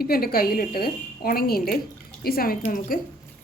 ഇപ്പോൾ എന്റെ കയ്യിലിട്ടത് ഉണങ്ങിയിട്ട് ഈ സമയത്ത് നമുക്ക്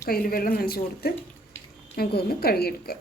കയ്യിൽ വെള്ളം നനച്ച് കൊടുത്ത് നമുക്കൊന്ന് കഴുകിയെടുക്കാം.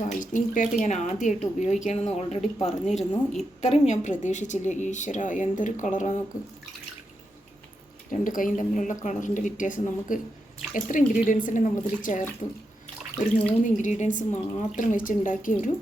വൈറ്റനിങ് പാക്ക് ഞാൻ ആദ്യമായിട്ട് ഉപയോഗിക്കണമെന്ന് ഓൾറെഡി പറഞ്ഞിരുന്നു. ഇത്രയും ഞാൻ പ്രതീക്ഷിച്ചില്ല? ഈശ്വര എന്തൊരു കളറാണ് നമുക്ക് രണ്ട് കൈയും തമ്മിലുള്ള കളറിന്റെ വ്യത്യാസം നമുക്ക് എത്ര ഇൻഗ്രീഡിയൻസിനെ നമ്മളിതിൽ ചേർത്തു. ഒരു മൂന്ന് ഇൻഗ്രീഡിയൻസ് മാത്രം വെച്ച് ഉണ്ടാക്കിയ ഒരു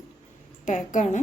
പാക്കാണ്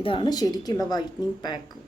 ഇതാണ് ശരിക്കുള്ള വൈറ്റ്നിങ് പാക്ക്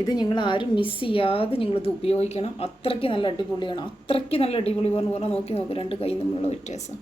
ഇത് നിങ്ങൾ ആരും മിസ് ചെയ്യാതെ നിങ്ങളിത് ഉപയോഗിക്കണം. അത്രയ്ക്ക് നല്ല അടിപൊളിയാണ്. അത്രയ്ക്ക് നല്ല അടിപൊളി പറഞ്ഞു പറഞ്ഞാൽ നോക്കി നോക്ക്. രണ്ട് കൈ തമ്മിലുള്ള വ്യത്യാസം.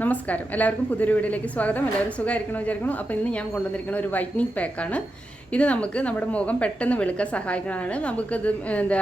നമസ്കാരം. എല്ലാവർക്കും പുതിയൊരു വീഡിയോയിലേക്ക് സ്വാഗതം. എല്ലാവരും സുഖമായിരിക്കണം വിചാരിക്കണം അപ്പോൾ ഇന്ന് ഞാൻ കൊണ്ടുവന്നിരിക്കുന്ന ഒരു വൈറ്റ്നിങ് പാക്കാണ്. ഇത് നമുക്ക് നമ്മുടെ മുഖം പെട്ടെന്ന് വെളുക്കാൻ സഹായിക്കുന്നതാണ്. നമുക്കിത് എന്താ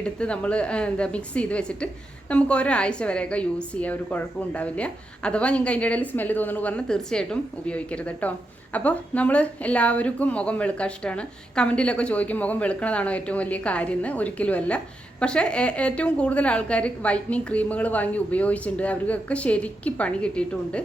എടുത്ത് നമ്മൾ എന്താ മിക്സ് ചെയ്ത് വെച്ചിട്ട് നമുക്ക് ഒരാഴ്ച വരെയൊക്കെ യൂസ് ചെയ്യാം ഒരു കുഴപ്പവും ഉണ്ടാവില്ല. അഥവാ നിങ്ങൾക്ക് അതിന്റെ ഇടയിൽ സ്മെല്ല് തോന്നുന്നു പറഞ്ഞാൽ തീർച്ചയായിട്ടും ഉപയോഗിക്കരുത് കേട്ടോ. അപ്പോൾ നമ്മൾ എല്ലാവർക്കും മുഖം വെളുക്കാൻ ഇഷ്ടമാണ് കമന്റിലൊക്കെ ചോദിക്കും മുഖം വെളുക്കണതാണോ ഏറ്റവും വലിയ കാര്യം എന്ന് ഒരിക്കലുമല്ല പക്ഷേ ഏറ്റവും കൂടുതൽ ആൾക്കാർ വൈറ്റ്നിങ് ക്രീമുകൾ വാങ്ങി ഉപയോഗിച്ചിട്ടുണ്ട്. അവർക്കൊക്കെ ശരിക്കും പണി കിട്ടിയിട്ടുണ്ട്.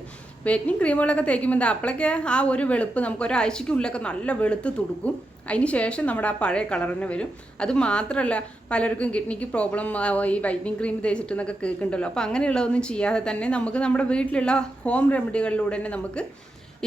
വൈറ്റ്നിങ് ക്രീമുകളൊക്കെ തേക്കുമ്പോൾ എന്താ അപ്പോഴൊക്കെ ആ ഒരു വെളുപ്പ് നമുക്ക് ഒരാഴ്ചയ്ക്കുള്ളിലൊക്കെ നല്ല വെളുത്ത് തുടുക്കും. അതിന് ശേഷം നമ്മുടെ ആ പഴയ കളർ തന്നെ വരും. അത് മാത്രമല്ല പലർക്കും കിഡ്നിക്ക് പ്രോബ്ലം ഈ വൈറ്റ്നിങ് ക്രീം തേച്ചിട്ട് എന്നൊക്കെ കേൾക്കുന്നുണ്ടല്ലോ അപ്പോൾ അങ്ങനെയുള്ളതൊന്നും ചെയ്യാതെ തന്നെ നമുക്ക് നമ്മുടെ വീട്ടിലുള്ള ഹോം റെമഡികളിലൂടെ തന്നെ നമുക്ക്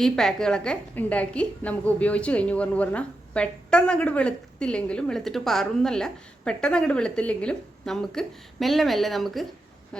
ഈ പാക്കുകളൊക്കെ ഉണ്ടാക്കി നമുക്ക് ഉപയോഗിച്ച് കഴിഞ്ഞു പറഞ്ഞു പറഞ്ഞാൽ പെട്ടെന്ന് അങ്ങോട്ട് വെളുത്തില്ലെങ്കിലും വെളുത്തിട്ട് പാറുന്നല്ല പെട്ടെന്ന് അങ്ങോട്ട് വെളുത്തില്ലെങ്കിലും നമുക്ക് മെല്ലെ മെല്ലെ നമുക്ക്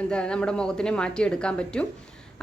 എന്താ നമ്മുടെ മുഖത്തിനെ മാറ്റിയെടുക്കാൻ പറ്റും.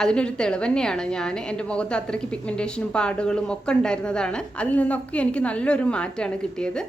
അതിനൊരു തെളിവ് തന്നെയാണ്. ഞാൻ എന്റെ മുഖത്ത് അത്രയ്ക്ക് പിഗ്മെന്റേഷനും പാടുകളും ഒക്കെ ഉണ്ടായിരുന്നതാണ്. അതിൽ നിന്നൊക്കെ എനിക്ക് നല്ലൊരു മാറ്റമാണ് കിട്ടിയത്.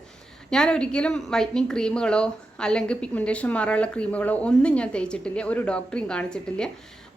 ഞാൻ ഒരിക്കലും വൈറ്റ്നിങ് ക്രീമുകളോ അല്ലെങ്കിൽ പിഗ്മെന്റേഷൻ മാറാനുള്ള ക്രീമുകളോ ഒന്നും ഞാൻ തേച്ചിട്ടില്ല. ഒരു ഡോക്ടറെയും കാണിച്ചിട്ടില്ല.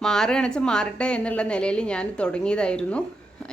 മാറുകയാണെന്ന് വെച്ചാൽ മാറട്ടെ എന്നുള്ള നിലയിൽ ഞാൻ തുടങ്ങിയതായിരുന്നു.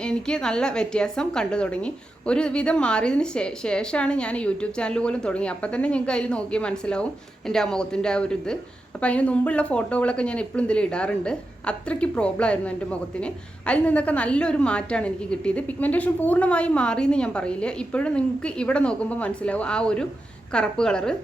എനിക്ക് നല്ല വ്യത്യാസം കണ്ടു തുടങ്ങി. ഒരു വിധം മാറിയതിന് ശേഷമാണ് ഞാൻ യൂട്യൂബ് ചാനൽ പോലും തുടങ്ങി. അപ്പം തന്നെ നിങ്ങൾക്ക് അതിൽ നോക്കിയാൽ മനസ്സിലാവും എന്റെ ആ മുഖത്തിന്റെ ആ ഒരു ഇത്. അപ്പോൾ അതിന് മുമ്പുള്ള ഫോട്ടോകളൊക്കെ ഞാൻ എപ്പോഴും ഇതിൽ ഇടാറുണ്ട്. അത്രയ്ക്ക് പ്രോബ്ലം ആയിരുന്നു എന്റെ മുഖത്തിന്. അതിൽ നിന്നൊക്കെ നല്ലൊരു മാറ്റമാണ് എനിക്ക് കിട്ടിയത്. പിഗ്മെന്റേഷൻ പൂർണമായും മാറിയെന്ന് ഞാൻ പറയില്ല. ഇപ്പോഴും നിങ്ങൾക്ക് ഇവിടെ നോക്കുമ്പോൾ മനസ്സിലാവും ആ ഒരു കറുപ്പ് കളറ്.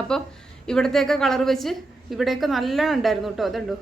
അപ്പോൾ ഇവിടത്തെയൊക്കെ കളർ വെച്ച് ഇവിടെയൊക്കെ നല്ലോണം ഉണ്ടായിരുന്നു കേട്ടോ അതുണ്ടോ?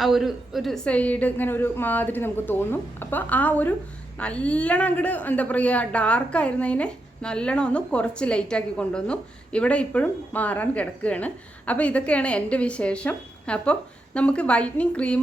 ആ ഒരു ഒരു സൈഡ് ഇങ്ങനെ ഒരു മാതിരി നമുക്ക് തോന്നും. അപ്പോൾ ആ ഒരു നല്ലോണം അങ്ങോട്ട് എന്താ പറയുക ഡാർക്ക് ആയിരുന്നതിനെ നല്ലോണം ഒന്ന് കുറച്ച് ലൈറ്റാക്കി കൊണ്ടുവന്നു. ഇവിടെ ഇപ്പോഴും മാറാൻ കിടക്കുകയാണ്. അപ്പോൾ ഇതൊക്കെയാണ് എന്റെ വിശേഷം. അപ്പോൾ നമുക്ക് വൈറ്റ്നിങ് ക്രീം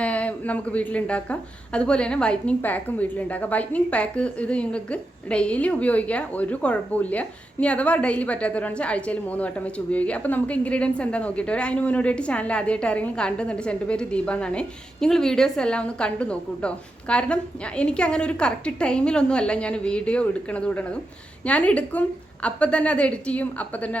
നമുക്ക് വീട്ടിലുണ്ടാക്കാം. അതുപോലെ തന്നെ വൈറ്റ്നിങ് പാക്കും വീട്ടിലുണ്ടാക്കാം. വൈറ്റ്നിങ് പാക്ക് ഇത് നിങ്ങൾക്ക് ഡെയിലി ഉപയോഗിക്കുക ഒരു കുഴപ്പമില്ല ഇനി അഥവാ ഡെയിലി പറ്റാത്തവരാണെന്ന് വെച്ചാൽ ആഴ്ചയിൽ മൂന്ന് വട്ടം വെച്ച് ഉപയോഗിക്കുക അപ്പോൾ നമുക്ക് ഇൻഗ്രീഡിയൻസ് എന്താ നോക്കിയിട്ട് വരാം. അതിന് മുന്നോടിയായിട്ട് ചാനൽ ആദ്യമായിട്ട് ആരെങ്കിലും കണ്ടുന്നുണ്ട്. എന്റെ പേര് ദീപ എന്നാണ്. നിങ്ങൾ വീഡിയോസ് എല്ലാം ഒന്ന് കണ്ടു നോക്കൂ കേട്ടോ കാരണം എനിക്ക് അങ്ങനെ ഒരു കറക്റ്റ് ടൈമിലൊന്നും അല്ല ഞാൻ വീഡിയോ എടുക്കണത് വിടണതും ഞാൻ എടുക്കും അപ്പം തന്നെ അത് എഡിറ്റ് ചെയ്യും അപ്പം തന്നെ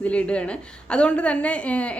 ഇതിലിടുകയാണ് അതുകൊണ്ട് തന്നെ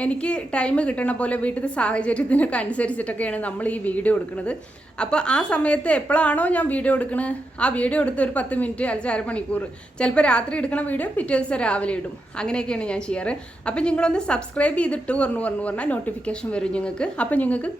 എനിക്ക് ടൈം കിട്ടണ പോലെ വീട്ടിലെ സാഹചര്യത്തിനൊക്കെ അനുസരിച്ചിട്ടൊക്കെയാണ് നമ്മൾ ഈ വീഡിയോ എടുക്കുന്നത്. അപ്പോൾ ആ സമയത്ത് എപ്പോഴാണോ ഞാൻ വീഡിയോ എടുക്കുന്നത് ആ വീഡിയോ എടുത്ത് ഒരു പത്ത് മിനിറ്റ് അല്ലെങ്കിൽ അരമണിക്കൂർ ചിലപ്പോൾ രാത്രി എടുക്കണ വീഡിയോ പിറ്റേ ദിവസം രാവിലെ ഇടും. അങ്ങനെയൊക്കെയാണ് ഞാൻ ചെയ്യാറ്. അപ്പോൾ നിങ്ങളൊന്ന് സബ്സ്ക്രൈബ് ചെയ്തിട്ട് പറഞ്ഞു പറഞ്ഞു പറഞ്ഞാൽ നോട്ടിഫിക്കേഷൻ വരും നിങ്ങൾക്ക്. അപ്പോൾ നിങ്ങൾക്ക്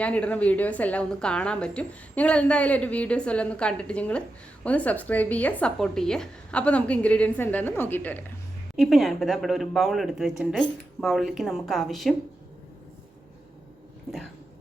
ഞാൻ ഇടുന്ന വീഡിയോസ് എല്ലാം ഒന്ന് കാണാൻ പറ്റും. നിങ്ങൾ എന്തായാലും ഒരു വീഡിയോസ് എല്ലാം ഒന്ന് കണ്ടിട്ട് നിങ്ങൾ ഒന്ന് സബ്സ്ക്രൈബ് ചെയ്യുക സപ്പോർട്ട് ചെയ്യുക. അപ്പോൾ നമുക്ക് ഇൻഗ്രീഡിയൻസ് എന്താണെന്ന് നോക്കിയിട്ട് വരാം. ഇപ്പം ഞാനിപ്പോൾ അവിടെ ഒരു ബൗൾ എടുത്ത് വെച്ചിട്ടുണ്ട്. ബൗളിലേക്ക് നമുക്ക് ആവശ്യം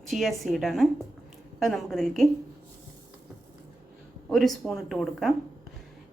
ചിയ സീഡാണ് അത് നമുക്കിതിലേക്ക് ഒരു സ്പൂൺ ഇട്ട് കൊടുക്കാം.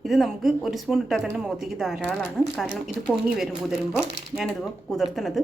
ഇത് നമുക്ക് ഒരു സ്പൂൺ ഇട്ടാൽ തന്നെ മുഖത്തേക്ക് ധാരാളമാണ്. കാരണം ഇത് പൊങ്ങി വരും കുതിരുമ്പോൾ. ഞാനിത് കുതിർത്തണത്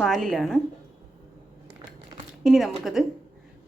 പാലിലാണ്. ഇനി നമുക്കത്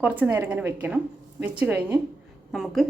കുറച്ച് നേരം ഇങ്ങനെ വെക്കണം. വെച്ച് കഴിഞ്ഞ് നമുക്ക്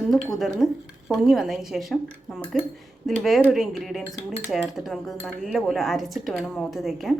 ഒന്ന് കുതിർന്ന് പൊങ്ങി വന്നതിന് ശേഷം നമുക്ക് ഇതിൽ വേറൊരു ഇൻഗ്രീഡിയൻസും കൂടി ചേർത്തിട്ട് നമുക്ക് നല്ലപോലെ അരച്ചിട്ട് വേണം മുഖത്ത് തേക്കാൻ.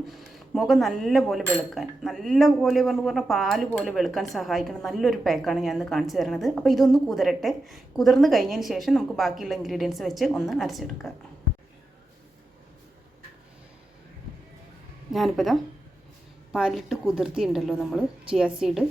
മുഖം നല്ല പോലെ വെളുക്കാൻ നല്ല പോലെ പറഞ്ഞു പറഞ്ഞാൽ പാൽ പോലെ വെളുക്കാൻ സഹായിക്കുന്ന നല്ലൊരു പാക്കാണ് ഞാൻ ഇന്ന് കാണിച്ചു തരുന്നത് അപ്പോൾ ഇതൊന്ന് കുതിരട്ടെ. കുതിർന്ന് കഴിഞ്ഞതിന് ശേഷം നമുക്ക് ബാക്കിയുള്ള ഇൻഗ്രീഡിയൻസ് വെച്ച് ഒന്ന് അരച്ചെടുക്കാം. ഞാനിപ്പോൾ ഇതാ പാലിട്ട് കുതിർത്തിയുണ്ടല്ലോ നമ്മൾ ചിയ സീഡ്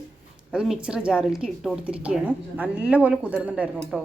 അത് മിക്സർ ജാറിലേക്ക് ഇട്ട് കൊടുത്തിരിക്കുകയാണ്. നല്ലപോലെ കുതിർന്നുണ്ടായിരുന്നു കേട്ടോ.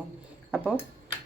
അപ്പോൾ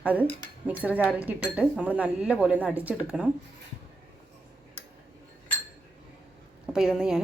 അത് മിക്സർ ജാറിലേക്ക് ഇട്ടിട്ട് നമ്മൾ നല്ല നല്ലപോലെ ഒന്ന് അടിച്ചെടുക്കണം. അപ്പോൾ ഇതൊന്ന് ഞാൻ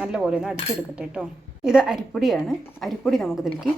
നല്ലപോലെ ഒന്ന് അടിച്ചെടുക്കട്ടെ കേട്ടോ. ഇത് അരിപ്പൊടിയാണ്. അരിപ്പൊടി നമുക്ക് ഇതിലേക്ക്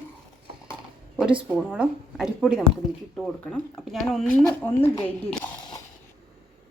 ഒരു സ്പൂണോളം അരിപ്പൊടി നമുക്ക് ഇതിലേക്ക് ഇട്ട് കൊടുക്കണം. അപ്പോൾ ഞാൻ ഒന്ന് ഒന്ന് ഗ്രൈൻഡ് ചെയ്ത്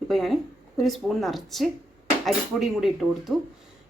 ഇപ്പോൾ ഞാൻ ഒരു സ്പൂൺ നിറച്ച് അരിപ്പൊടിയും കൂടി ഇട്ട് കൊടുത്തു.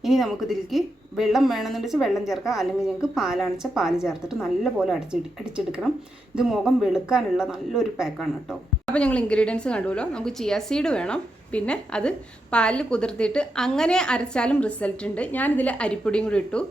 ഇനി നമുക്കിതിലേക്ക് വെള്ളം വേണമെന്നുണ്ടെങ്കിൽ വെള്ളം ചേർക്കാം. അല്ലെങ്കിൽ ഞങ്ങൾക്ക് പാലാണിച്ച പാൽ ചേർത്തിട്ട് നല്ലപോലെ അടിച്ചിടി അടിച്ചെടുക്കണം. ഇത് മുഖം വെളുക്കാനുള്ള നല്ലൊരു പാക്കാണ് കേട്ടോ. അപ്പോൾ ഞങ്ങൾ ഇൻഗ്രീഡിയൻസ് കണ്ടുല്ലോ. നമുക്ക് ചിയ സീഡ് വേണം. പിന്നെ അത് പാലിൽ കുതിർത്തിയിട്ട് അങ്ങനെ അരച്ചാലും റിസൾട്ട് ഉണ്ട്. ഞാനിതിൽ അരിപ്പൊടിയും കൂടി ഇട്ടു.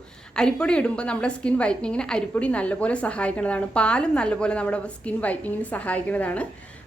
അരിപ്പൊടി ഇടുമ്പോൾ നമ്മുടെ സ്കിൻ വൈറ്റനിങ്ങിന് അരിപ്പൊടി നല്ലപോലെ സഹായിക്കുന്നതാണ്. പാലും നല്ലപോലെ നമ്മുടെ സ്കിൻ വൈറ്റനിങ്ങിന് സഹായിക്കുന്നതാണ്.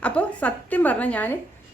അപ്പോൾ സത്യം പറഞ്ഞാൽ ഞാൻ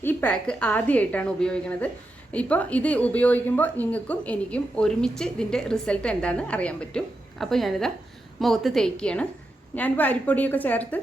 ഈ പാക്ക് ആദ്യമായിട്ടാണ് ഉപയോഗിക്കുന്നത്. ഇപ്പോൾ ഇത് ഉപയോഗിക്കുമ്പോൾ നിങ്ങൾക്കും എനിക്കും ഒരുമിച്ച് ഇതിന്റെ റിസൾട്ട് എന്താണെന്ന് അറിയാൻ പറ്റും. അപ്പോൾ ഞാനിതാ മുഖത്ത് തേക്കുകയാണ്. ഞാനിപ്പോൾ അരിപ്പൊടിയൊക്കെ ചേർത്ത്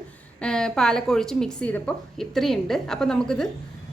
പാലൊക്കെ ഒഴിച്ച് മിക്സ് ചെയ്തപ്പോൾ ഇത്രയുണ്ട് അപ്പോൾ നമുക്കിത്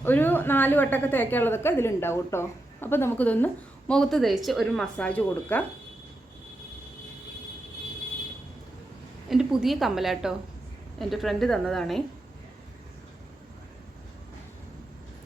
ഒരു നാല് വട്ടമൊക്കെ തേക്കാനുള്ളതൊക്കെ ഇതിലുണ്ടാവും കേട്ടോ അപ്പോൾ നമുക്കിതൊന്ന് മുഖത്ത് തേച്ച് ഒരു മസാജ് കൊടുക്കാം. എന്റെ പുതിയ കമ്മലാട്ടോ. എന്റെ ഫ്രണ്ട് തന്നതാണേ.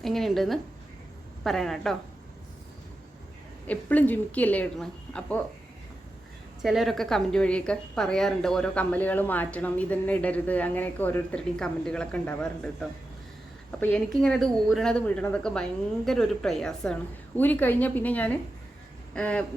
എങ്ങനെയുണ്ടെന്ന് പറയണം കേട്ടോ എപ്പോഴും ജുമിക്കിയല്ലേ ഇടണം അപ്പോൾ ചിലരൊക്കെ കമന്റ് വഴിയൊക്കെ പറയാറുണ്ട് ഓരോ കമ്മലുകൾ മാറ്റണം ഇതന്നെ ഇടരുത് അങ്ങനെയൊക്കെ ഓരോരുത്തരുടെയും കമന്റുകളൊക്കെ ഉണ്ടാവാറുണ്ട് കേട്ടോ അപ്പോൾ എനിക്കിങ്ങനെ ഇത് ഊരണതും ഇടണതൊക്കെ ഭയങ്കര ഒരു പ്രയാസമാണ് ഊരി കഴിഞ്ഞാൽ പിന്നെ ഞാൻ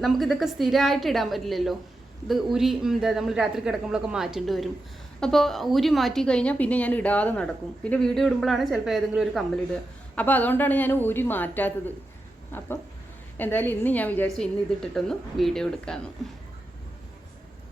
നമുക്കിതൊക്കെ സ്ഥിരമായിട്ട് ഇടാൻ പറ്റില്ലല്ലോ. ഇത് ഊരി എന്താ നമ്മൾ രാത്രി കിടക്കുമ്പോഴൊക്കെ മാറ്റേണ്ടി വരും. അപ്പോൾ ഊരി മാറ്റി കഴിഞ്ഞാൽ പിന്നെ ഞാൻ ഇടാതെ നടക്കും. പിന്നെ വീഡിയോ ഇടുമ്പോഴാണ് ചിലപ്പോൾ ഏതെങ്കിലും ഒരു കമ്മലിടുക അപ്പോൾ അതുകൊണ്ടാണ് ഞാൻ ഊരി മാറ്റാത്തത്. അപ്പോൾ എന്തായാലും ഇന്ന് ഞാൻ വിചാരിച്ചു ഇന്ന് ഇതിട്ടിട്ടൊന്ന് വീഡിയോ എടുക്കാമെന്ന്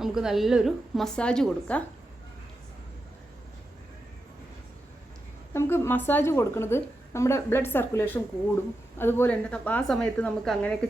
നമുക്ക് നല്ലൊരു മസാജ് കൊടുക്കാം. നമുക്ക് മസാജ് കൊടുക്കുന്നത് നമ്മുടെ ബ്ലഡ് സർക്കുലേഷൻ കൂടും. അതുപോലെ തന്നെ ആ സമയത്ത് നമുക്ക് അങ്ങനെയൊക്കെ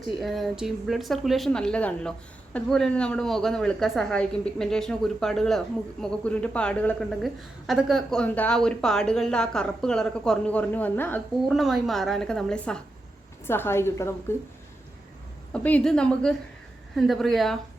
ചെയ്യും ബ്ലഡ് സർക്കുലേഷൻ നല്ലതാണല്ലോ. അതുപോലെ തന്നെ നമ്മുടെ മുഖം വെളുക്കാൻ സഹായിക്കും. പിഗ്മെന്റേഷനോ കുരുപ്പാടുകളോ മു- മുഖക്കുരുവിന്റെ പാടുകളൊക്കെ ഉണ്ടെങ്കിൽ അതൊക്കെ എന്താ ആ ഒരു പാടുകളുടെ ആ കറുപ്പ് കളറൊക്കെ കുറഞ്ഞു കുറഞ്ഞു വന്ന് അത് പൂർണമായി മാറാനൊക്കെ നമ്മളെ സഹ സഹായിക്കും കേട്ടോ നമുക്ക്. അപ്പോൾ ഇത് നമുക്ക് എന്താ പറയുക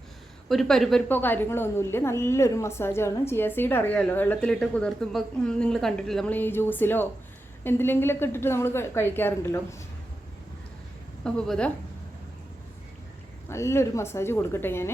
ഒരു പരുപരിപ്പോ കാര്യങ്ങളോ ഒന്നുമില്ല. നല്ലൊരു മസാജാണ് ചിയ സീഡ് അറിയാമല്ലോ വെള്ളത്തിലിട്ട് കുതിർത്തുമ്പോൾ നിങ്ങൾ കണ്ടിട്ടില്ല? നമ്മൾ ഈ ജ്യൂസിലോ എന്തിലെങ്കിലൊക്കെ ഇട്ടിട്ട് നമ്മൾ കഴിക്കാറുണ്ടല്ലോ. അപ്പോൾ ഇതാ. നല്ലൊരു മസാജ് കൊടുക്കട്ടെ ഞാൻ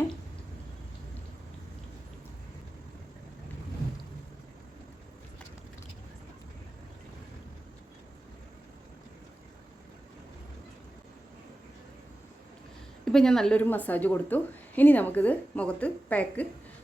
ഇപ്പം ഞാൻ നല്ലൊരു മസാജ് കൊടുത്തു. ഇനി നമുക്കിത് മുഖത്ത് പാക്ക്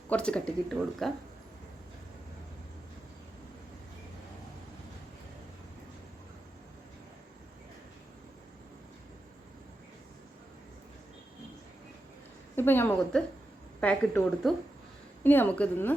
കുറച്ച് കട്ടിക്ക് ഇട്ട് കൊടുക്കാം. ഇപ്പം ഞാൻ മുഖത്ത് പാക്ക് ഇട്ട് കൊടുത്തു. ഇനി നമുക്കിതൊന്ന്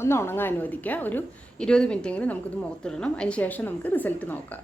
ഒന്ന് ഉണങ്ങാൻ അനുവദിക്കുക ഒരു ഇരുപത് മിനിറ്റെങ്കിലും നമുക്കിത് മുഖത്തിടണം. അതിന് ശേഷം നമുക്ക് റിസൾട്ട് നോക്കാം.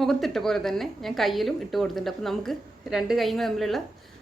മുഖത്തിട്ട പോലെ തന്നെ ഞാൻ കയ്യിലും ഇട്ട് കൊടുത്തിട്ടുണ്ട്. അപ്പോൾ നമുക്ക് രണ്ട് കൈകൾ തമ്മിലുള്ള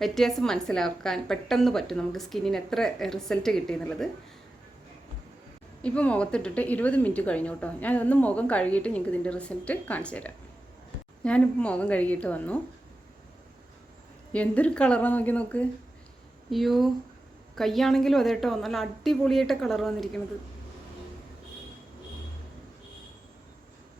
വ്യത്യാസം മനസ്സിലാക്കാൻ പെട്ടെന്ന് പറ്റും നമുക്ക് സ്കിന്നിന് എത്ര റിസൾട്ട് കിട്ടിയെന്നുള്ളത് ഇപ്പോൾ മുഖത്തിട്ടിട്ട് ഇരുപത് മിനിറ്റ് കഴിഞ്ഞു കേട്ടോ. ഒന്ന് മുഖം കഴുകിയിട്ട് നിങ്ങൾക്ക് ഇതിന്റെ റിസൾട്ട് കാണിച്ചു തരാം. ഞാനിപ്പോൾ മുഖം കഴുകിയിട്ട് വന്നു. എന്തൊരു കളറാണ് നോക്കി നോക്ക്. അയ്യോ കൈയാണെങ്കിലും അതേട്ടോ നല്ല അടിപൊളിയായിട്ട് കളർ വന്നിരിക്കുന്നത്.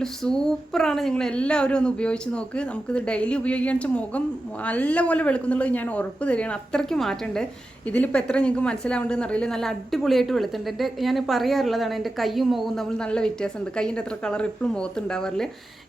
നല്ല സൂപ്പറാണ്. നിങ്ങൾ എല്ലാവരും ഒന്ന് ഉപയോഗിച്ച് നോക്ക്. നമുക്കിത് ഡെയിലി ഉപയോഗിക്കാൻ വെച്ചാൽ മുഖം നല്ലപോലെ വെളുക്കുന്നുള്ളത് ഞാൻ ഉറപ്പ് തരികയാണ്. അത്രയ്ക്ക് മാറ്റമുണ്ട് ഇതിലിപ്പോൾ എത്ര നിങ്ങൾക്ക് മനസ്സിലാവേണ്ടതെന്ന് അറിയില്ല. നല്ല അടിപൊളിയായിട്ട് വെളുത്തുണ്ട്. എന്റെ ഞാൻ പറയാറുള്ളതാണ് എന്റെ കൈയും മുഖവും തമ്മിൽ നല്ല വ്യത്യാസമുണ്ട്. കൈയിന്റെ അത്ര കളർ എപ്പോഴും മുഖത്തുണ്ടാവാറില്ല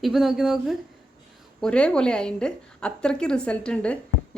ഇപ്പോൾ നോക്കി നോക്ക്. ഒരേപോലെ ആയിട്ടുണ്ട് അത്രയ്ക്ക് റിസൾട്ട് ഉണ്ട്.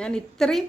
ഞാൻ ഇത്രയും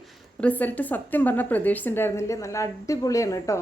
റിസൾട്ട് സത്യം പറഞ്ഞാൽ പ്രതീക്ഷിച്ചിട്ടുണ്ടായിരുന്നില്ല. നല്ല അടിപൊളിയാണ് കേട്ടോ.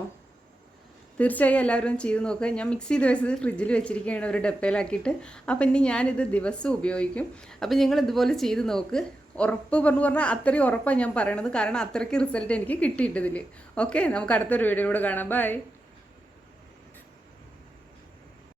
തീർച്ചയായും എല്ലാവരും ചെയ്ത് നോക്കുക ഞാൻ മിക്സ് ചെയ്ത് വെച്ചത് ഫ്രിഡ്ജിൽ വെച്ചിരിക്കുകയാണ്. ഒരു ഡപ്പയിലാക്കിയിട്ട്. അപ്പം ഇനി ഞാനിത് ദിവസം ഉപയോഗിക്കും. അപ്പം നിങ്ങൾ ഇതുപോലെ ചെയ്ത് നോക്ക്. ഉറപ്പ് പറഞ്ഞു പറഞ്ഞാൽ അത്രയും ഉറപ്പാണ് ഞാൻ പറയണത്. കാരണം അത്രയ്ക്ക് റിസൾട്ട് എനിക്ക് കിട്ടിയിട്ടതിൽ ഓക്കെ നമുക്ക് അടുത്തൊരു വീഡിയോയിലൂടെ കാണാം. ബൈ